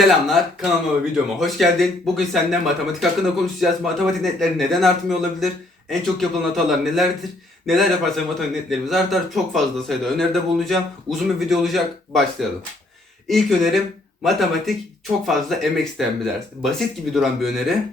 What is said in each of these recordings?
Selamlar, kanalıma ve videoma hoş geldin. Bugün senden matematik hakkında konuşacağız. Matematik netleri neden artmıyor olabilir? En çok yapılan hatalar nelerdir? Neler yaparsak matematik netlerimiz artar? Çok fazla sayıda öneride bulunacağım. Uzun bir video olacak. Başlayalım. İlk önerim matematik çok fazla emek isteyen bir ders. Basit gibi duran bir öneri.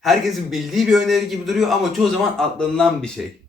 Herkesin bildiği bir öneri gibi duruyor ama çoğu zaman atlanılan bir şey.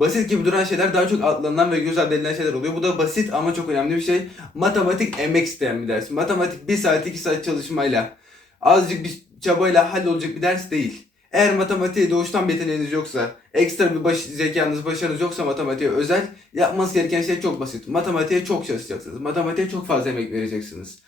Basit gibi duran şeyler daha çok atlanılan ve göz ardı edilen şeyler oluyor. Bu da basit ama çok önemli bir şey. Matematik emek isteyen bir ders. Matematik 1 saat 2 saat çalışmayla azıcık bir çabayla hallolacak bir ders değil. Eğer matematiğe doğuştan bir yeteneğiniz yoksa, ekstra bir baş, zekanız, başarınız yoksa matematiğe özel, yapmanız gereken şey çok basit. Matematiğe çok çalışacaksınız. Matematiğe çok fazla emek vereceksiniz.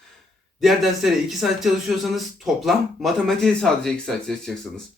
Diğer derslere 2 saat çalışıyorsanız toplam matematiğe sadece 2 saat çalışacaksınız.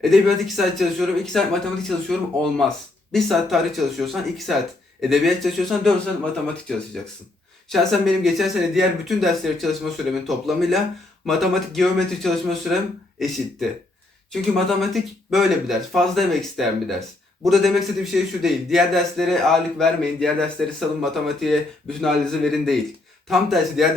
Edebiyat 2 saat çalışıyorum, 2 saat matematik çalışıyorum olmaz. 1 saat tarih çalışıyorsan 2 saat edebiyat çalışıyorsan 4 saat matematik çalışacaksın. Şahsen benim geçen sene diğer bütün dersleri çalışma süremin toplamıyla matematik geometri çalışma sürem eşitti. Çünkü matematik böyle bir ders. Fazla emek isteyen bir ders. Burada demek istediğim şey şu değil. Diğer derslere ağırlık vermeyin. Diğer dersleri salın matematiğe bütün halinizi verin değil. Tam tersi diğer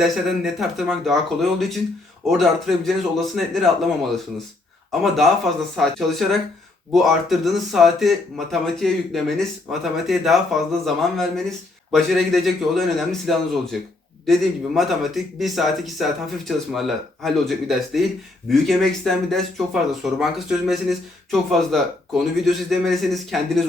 derslerden net arttırmak daha kolay olduğu için orada artırabileceğiniz olası netleri atlamamalısınız. Ama daha fazla saat çalışarak bu arttırdığınız saati matematiğe yüklemeniz, matematiğe daha fazla zaman vermeniz başarıya gidecek yolda en önemli silahınız olacak. Dediğim gibi matematik 1 saat 2 saat hafif çalışmalarla hallolacak bir ders değil. Büyük emek isteyen bir ders. Çok fazla soru bankası çözmelisiniz. Çok fazla konu videosu izlemelisiniz. Kendiniz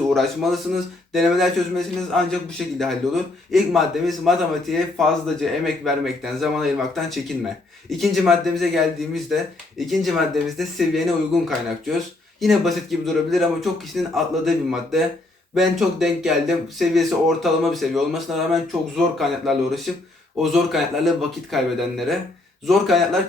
uğraşmalısınız. Denemeler çözmelisiniz. Ancak bu şekilde hallolur. İlk maddemiz matematiğe fazlaca emek vermekten, zaman ayırmaktan çekinme. İkinci maddemize geldiğimizde, ikinci maddemizde seviyene uygun kaynak çöz. Yine basit gibi durabilir ama çok kişinin atladığı bir madde. Ben çok denk geldim. Seviyesi ortalama bir seviye olmasına rağmen çok zor kaynaklarla uğraşıp o zor kaynaklarla vakit kaybedenlere. Zor kaynaklar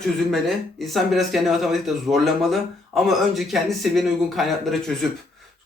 çözülmeli. İnsan biraz kendi matematikte zorlamalı ama önce kendi seviyene uygun kaynakları çözüp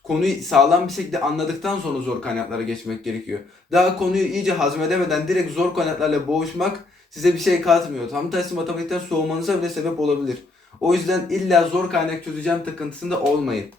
konuyu sağlam bir şekilde anladıktan sonra zor kaynaklara geçmek gerekiyor. Daha konuyu iyice hazmedemeden direkt zor kaynaklarla boğuşmak size bir şey katmıyor. Tam tersi matematikten soğumanıza bile sebep olabilir. O yüzden illa zor kaynak çözeceğim takıntısında olmayın.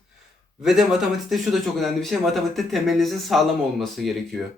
Ve de matematikte şu da çok önemli bir şey. Matematikte temelinizin sağlam olması gerekiyor.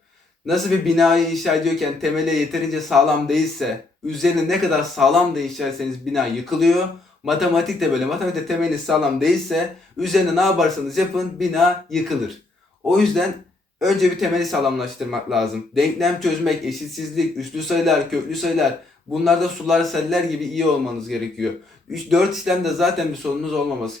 Nasıl bir binayı inşa ediyorken temeli yeterince sağlam değilse, üzerine ne kadar sağlam da inşa etseniz bina yıkılıyor. Matematik de böyle. Matematikte temeliniz sağlam değilse, üzerine ne yaparsanız yapın bina yıkılır. O yüzden önce bir temeli sağlamlaştırmak lazım. Denklem çözmek, eşitsizlik, üslü sayılar, köklü sayılar, bunlarda sular seller gibi iyi olmanız gerekiyor. 3-4 işlemde zaten bir sorununuz olmaması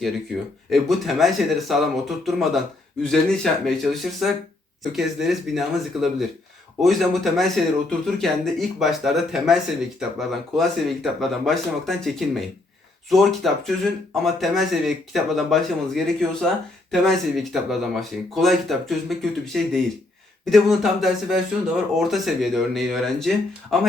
gerekiyor. E bu temel şeyleri sağlam oturtturmadan üzerine inşa etmeye çalışırsak tökezleriz binamız yıkılabilir. O yüzden bu temel şeyleri oturturken de ilk başlarda temel seviye kitaplardan, kolay seviye kitaplardan başlamaktan çekinmeyin. Zor kitap çözün ama temel seviye kitaplardan başlamanız gerekiyorsa temel seviye kitaplardan başlayın. Kolay kitap çözmek kötü bir şey değil. Bir de bunun tam tersi versiyonu da var. Orta seviyede örneğin öğrenci ama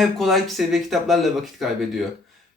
hep kolay seviye kitaplarla vakit kaybediyor.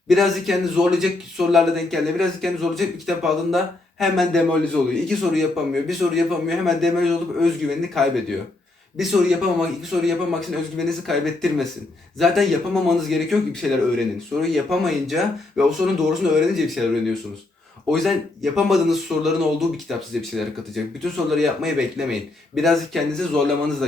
Birazcık kendi zorlayacak sorularla denk geldi. Birazcık kendi zorlayacak bir kitap aldığında hemen demoralize oluyor. İki soru yapamıyor, bir soru yapamıyor. Hemen demoralize olup özgüvenini kaybediyor. Bir soru yapamamak, iki soru yapamamak için özgüveninizi kaybettirmesin. Zaten yapamamanız gerekiyor ki bir şeyler öğrenin. Soruyu yapamayınca ve o sorunun doğrusunu öğrenince bir şeyler öğreniyorsunuz. O yüzden yapamadığınız soruların olduğu bir kitap size bir şeyler katacak. Bütün soruları yapmayı beklemeyin. Birazcık kendinizi zorlamanız da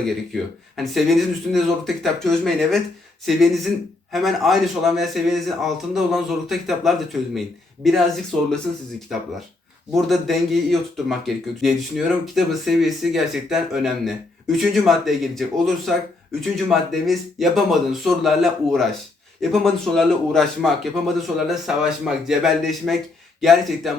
gerekiyor. Hani seviyenizin üstünde zorlukta kitap çözmeyin evet. Seviyenizin hemen aynısı olan veya seviyenizin altında olan zorlukta kitaplar da çözmeyin. Birazcık zorlasın sizi kitaplar. Burada dengeyi iyi oturtturmak gerekiyor diye düşünüyorum. Kitabın seviyesi gerçekten önemli. Üçüncü maddeye gelecek olursak, üçüncü maddemiz yapamadığın sorularla uğraş. Yapamadığın sorularla uğraşmak, yapamadığın sorularla savaşmak, cebelleşmek gerçekten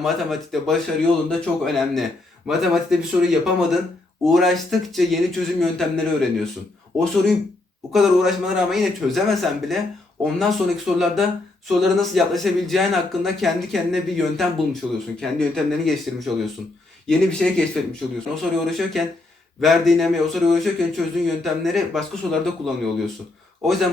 matematikte başarı yolunda çok önemli. Matematikte bir soru yapamadın, uğraştıkça yeni çözüm yöntemleri öğreniyorsun. O soruyu bu kadar uğraşmana rağmen yine çözemesen bile ondan sonraki sorularda sorulara nasıl yaklaşabileceğin hakkında kendi kendine bir yöntem bulmuş oluyorsun. Kendi yöntemlerini geliştirmiş oluyorsun. Yeni bir şey keşfetmiş oluyorsun. O soruya uğraşırken verdiğin emeği, o soruya uğraşırken çözdüğün yöntemleri başka sorularda kullanıyor oluyorsun. O yüzden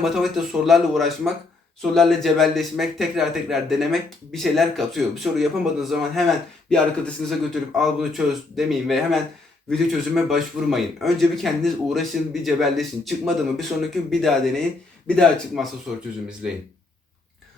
matematikte sorularla uğraşmak, sorularla cebelleşmek, tekrar tekrar denemek bir şeyler katıyor. Bir soru yapamadığınız zaman hemen bir arkadaşınıza götürüp al bunu çöz demeyin ve hemen video çözüme başvurmayın. Önce bir kendiniz uğraşın, bir cebelleşin. Çıkmadı mı bir sonraki gün bir daha deneyin. Bir daha çıkmazsa soru çözüm izleyin.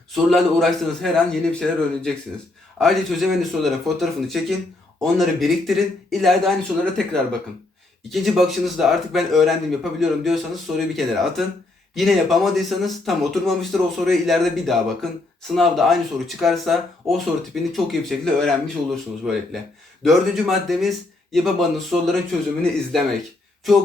Sorularla uğraştığınız her an yeni bir şeyler öğreneceksiniz. Ayrıca çözemediğiniz soruların fotoğrafını çekin, onları biriktirin, ileride aynı sorulara tekrar bakın. İkinci bakışınızda artık ben öğrendim, yapabiliyorum diyorsanız soruyu bir kenara atın. Yine yapamadıysanız tam oturmamıştır o soruya ileride bir daha bakın. Sınavda aynı soru çıkarsa o soru tipini çok iyi bir şekilde öğrenmiş olursunuz böylelikle. Dördüncü maddemiz yapamadığınız soruların çözümünü izlemek. Çoğu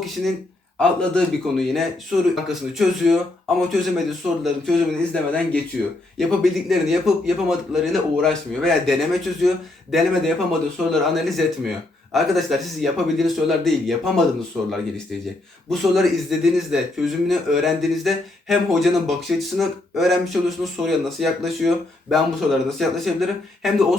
kişinin atladığı bir konu yine soru arkasını çözüyor ama çözemediği soruların çözümünü izlemeden geçiyor. Yapabildiklerini yapıp yapamadıklarıyla uğraşmıyor veya deneme çözüyor. Denemede yapamadığı soruları analiz etmiyor. Arkadaşlar siz yapabildiğiniz sorular değil, yapamadığınız sorular geliştirecek. Bu soruları izlediğinizde, çözümünü öğrendiğinizde hem hocanın bakış açısını öğrenmiş oluyorsunuz, soruya nasıl yaklaşıyor, ben bu sorulara nasıl yaklaşabilirim, hem de o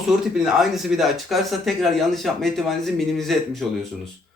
soru tipinin aynısı bir daha çıkarsa tekrar yanlış yapma ihtimalinizi minimize etmiş oluyorsunuz.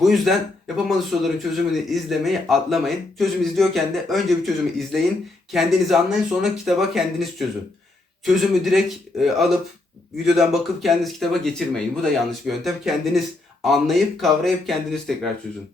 Bu yüzden yapamadığınız soruların çözümünü izlemeyi atlamayın. Çözüm izliyorken de önce bir çözümü izleyin, kendinizi anlayın sonra kitaba kendiniz çözün. Çözümü direkt e, alıp videodan bakıp kendiniz kitaba geçirmeyin. Bu da yanlış bir yöntem. Kendiniz anlayıp kavrayıp kendiniz tekrar çözün.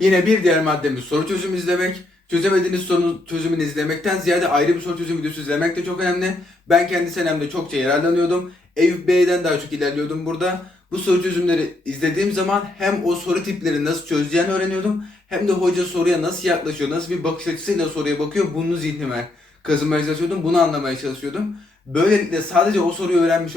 Yine bir diğer maddemiz soru çözümü izlemek. Çözemediğiniz sorunun çözümünü izlemekten ziyade ayrı bir soru çözüm videosu izlemek de çok önemli. Ben kendi senemde çokça yararlanıyordum. Eyüp Bey'den daha çok ilerliyordum burada. Bu soru çözümleri izlediğim zaman hem o soru tipleri nasıl çözeceğini öğreniyordum. Hem de hoca soruya nasıl yaklaşıyor, nasıl bir bakış açısıyla soruya bakıyor bunu zihnime kazımaya çalışıyordum. Bunu anlamaya çalışıyordum. Böylelikle sadece o soruyu öğrenmiş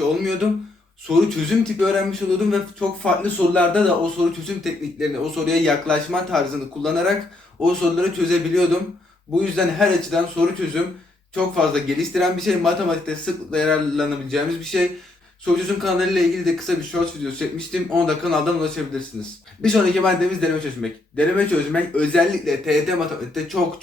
olmuyordum. Soru çözüm tipi öğrenmiş oluyordum ve çok farklı sorularda da o soru çözüm tekniklerini, o soruya yaklaşma tarzını kullanarak o soruları çözebiliyordum. Bu yüzden her açıdan soru çözüm çok fazla geliştiren bir şey. Matematikte sıklıkla yararlanabileceğimiz bir şey. Soru çözüm kanallarıyla ilgili de kısa bir short videosu çekmiştim. Onu da kanaldan ulaşabilirsiniz. Bir sonraki maddemiz deneme çözmek. Deneme çözmek özellikle TYT matematikte çok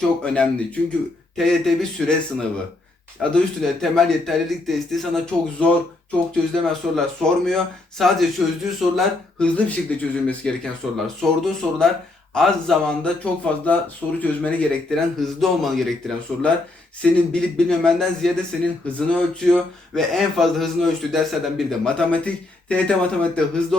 çok önemli. Çünkü TYT bir süre sınavı. Adı üstünde temel yeterlilik testi sana çok zor, çok çözülemez sorular sormuyor. Sadece çözdüğü sorular hızlı bir şekilde çözülmesi gereken sorular. Sorduğu sorular az zamanda çok fazla soru çözmeni gerektiren, hızlı olmanı gerektiren sorular. Senin bilip bilmemenden ziyade senin hızını ölçüyor ve en fazla hızını ölçtüğü derslerden biri de matematik. TYT matematikte hızlı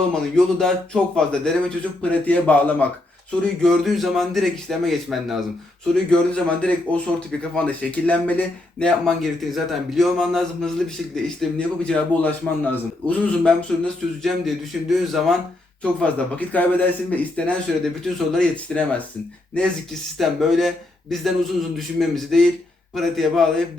olmanın yolu da çok fazla deneme çözüp pratiğe bağlamak. Soruyu gördüğün zaman direkt işleme geçmen lazım. Soruyu gördüğün zaman direkt o soru tipi kafanda şekillenmeli. Ne yapman gerektiğini zaten biliyor olman lazım. Hızlı bir şekilde işlemini yapıp cevaba ulaşman lazım. Uzun uzun ben bu soruyu nasıl çözeceğim diye düşündüğün zaman çok fazla vakit kaybedersin ve istenen sürede bütün soruları yetiştiremezsin. Ne yazık ki sistem böyle. Bizden uzun uzun düşünmemizi değil, pratiğe bağlayıp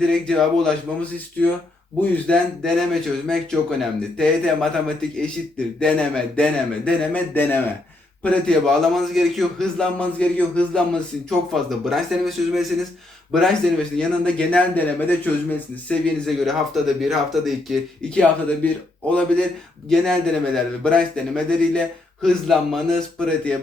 direkt cevaba ulaşmamızı istiyor. Bu yüzden deneme çözmek çok önemli. TYT matematik eşittir. Deneme, deneme, deneme, deneme. Pratiğe bağlamanız gerekiyor, hızlanmanız gerekiyor. Hızlanmanız için çok fazla branş denemesi çözmelisiniz. Branş denemesinin yanında genel denemede çözmelisiniz. Seviyenize göre haftada bir, haftada iki, iki haftada bir olabilir. Genel denemeler ve branş denemeleriyle hızlanmanız, pratiğe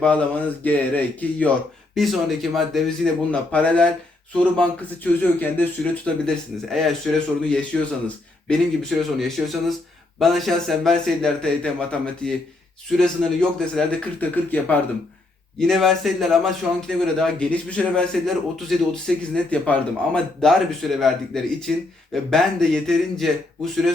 bağlamanız gerekiyor. Bir sonraki maddemiz yine bununla paralel. Soru bankası çözüyorken de süre tutabilirsiniz. Eğer süre sorunu yaşıyorsanız, benim gibi süre sorunu yaşıyorsanız bana şahsen verseydiler TYT matematiği süre sınırı yok deseler de 40'ta 40 yapardım. Yine verseydiler ama şu ankine göre daha geniş bir süre verseydiler 37-38 net yapardım. Ama dar bir süre verdikleri için ve ben de yeterince bu süre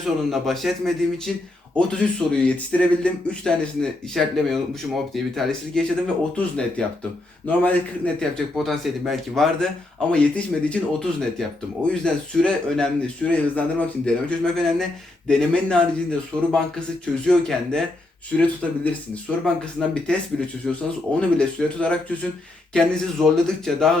sorununa baş etmediğim için 33 soruyu yetiştirebildim. 3 tanesini işaretlemeyi unutmuşum hop diye bir talihsizlik yaşadım ve 30 net yaptım. Normalde 40 net yapacak potansiyeli belki vardı ama yetişmediği için 30 net yaptım. O yüzden süre önemli. Süreyi hızlandırmak için deneme çözmek önemli. Denemenin haricinde soru bankası çözüyorken de süre tutabilirsiniz. Soru bankasından bir test bile çözüyorsanız onu bile süre tutarak çözün. Kendinizi zorladıkça, daha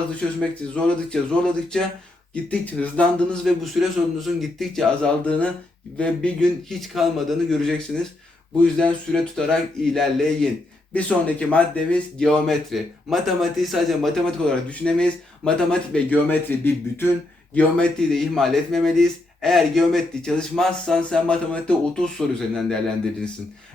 hızlı çözmek için zorladıkça, zorladıkça gittikçe hızlandınız ve bu süre sorununuzun gittikçe azaldığını ve bir gün hiç kalmadığını göreceksiniz. Bu yüzden süre tutarak ilerleyin. Bir sonraki maddemiz geometri. Matematiği sadece matematik olarak düşünemeyiz. Matematik ve geometri bir bütün. Geometriyi de ihmal etmemeliyiz. Eğer geometri çalışmazsan sen matematikte 30 soru üzerinden değerlendirilirsin.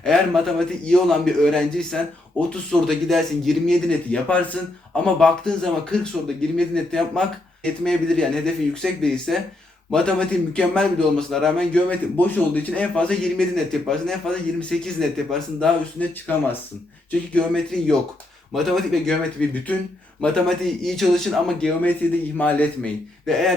Eğer matematik iyi olan bir öğrenciysen 30 soruda gidersin 27 neti yaparsın ama baktığın zaman 40 soruda 27 net yapmak etmeyebilir yani hedefi yüksek ise matematik mükemmel bile olmasına rağmen geometri boş olduğu için en fazla 27 net yaparsın en fazla 28 net yaparsın daha üstüne çıkamazsın. Çünkü geometri yok. Matematik ve geometri bir bütün. Matematiği iyi çalışın ama geometriyi de ihmal etmeyin. Ve eğer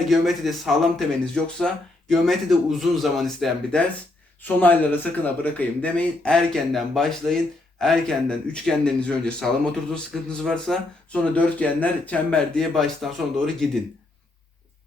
geometride sağlam temeliniz yoksa Geometri de uzun zaman isteyen bir ders. Son aylara sakına bırakayım demeyin. Erkenden başlayın. Erkenden üçgenlerinizi önce sağlam oturtun sıkıntınız varsa sonra dörtgenler çember diye baştan sona doğru gidin.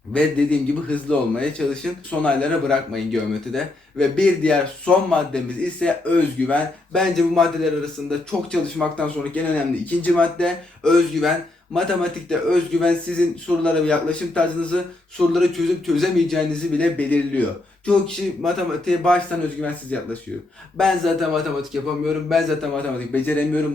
Ve dediğim gibi hızlı olmaya çalışın. Son aylara bırakmayın geometride. Ve bir diğer son maddemiz ise özgüven. Bence bu maddeler arasında çok çalışmaktan sonraki en önemli ikinci madde özgüven. Matematikte özgüven sizin sorulara ve yaklaşım tarzınızı, soruları çözüp çözemeyeceğinizi bile belirliyor. Çoğu kişi matematiğe baştan özgüvensiz yaklaşıyor. Ben zaten matematik yapamıyorum, ben zaten matematik beceremiyorum,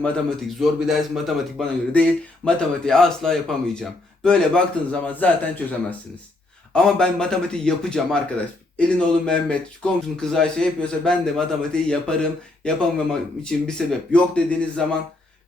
matematik zor bir ders, matematik bana göre değil, matematiği asla yapamayacağım. Böyle baktığınız zaman zaten çözemezsiniz. Ama ben matematiği yapacağım arkadaş. Elin oğlu Mehmet, komşunun kızı Ayşe yapıyorsa ben de matematiği yaparım. Yapamamam için bir sebep yok dediğiniz zaman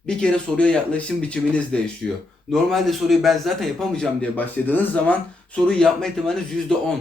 bir kere soruya yaklaşım biçiminiz değişiyor. Normalde soruyu ben zaten yapamayacağım diye başladığınız zaman soruyu yapma ihtimaliniz %10.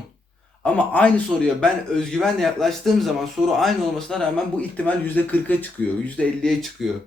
Ama aynı soruya ben özgüvenle yaklaştığım zaman soru aynı olmasına rağmen bu ihtimal %40'a çıkıyor, %50'ye çıkıyor.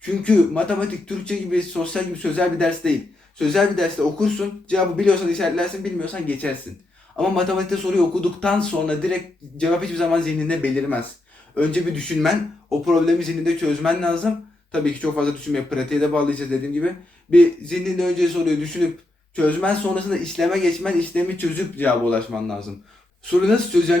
Çünkü matematik, Türkçe gibi, sosyal gibi sözel bir ders değil. Sözel bir derste okursun, cevabı biliyorsan işaretlersin, bilmiyorsan geçersin. Ama matematikte soruyu okuduktan sonra direkt cevap hiçbir zaman zihninde belirmez. Önce bir düşünmen, o problemi zihninde çözmen lazım. Tabii ki çok fazla düşünmeye, pratiğe de bağlayacağız dediğim gibi. Bir zihninde önce soruyu düşünüp çözmen sonrasında işleme geçmen, işlemi çözüp cevaba ulaşman lazım. Soruyu nasıl çözeceğin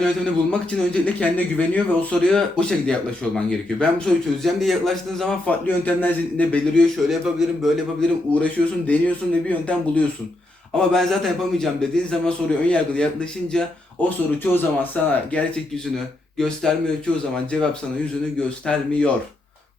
yöntemini bulmak için öncelikle kendine güveniyor ve o soruya o şekilde yaklaşıyor olman gerekiyor. Ben bu soruyu çözeceğim diye yaklaştığın zaman farklı yöntemler zihninde beliriyor. Şöyle yapabilirim, böyle yapabilirim. Uğraşıyorsun, deniyorsun ve bir yöntem buluyorsun. Ama ben zaten yapamayacağım dediğin zaman soruya ön yargılı yaklaşınca o soru çoğu zaman sana gerçek yüzünü göstermiyor. Çoğu zaman cevap sana yüzünü göstermiyor.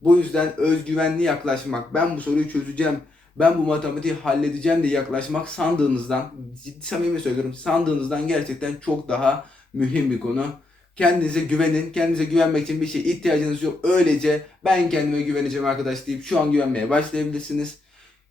Bu yüzden özgüvenli yaklaşmak, ben bu soruyu çözeceğim, ben bu matematiği halledeceğim diye yaklaşmak sandığınızdan, ciddi samimi söylüyorum, sandığınızdan gerçekten çok daha mühim bir konu. Kendinize güvenin. Kendinize güvenmek için bir şey ihtiyacınız yok. Öylece ben kendime güveneceğim arkadaş deyip şu an güvenmeye başlayabilirsiniz.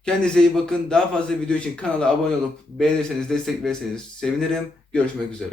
Kendinize iyi bakın. Daha fazla video için kanala abone olup beğenirseniz, destek verirseniz sevinirim. Görüşmek üzere.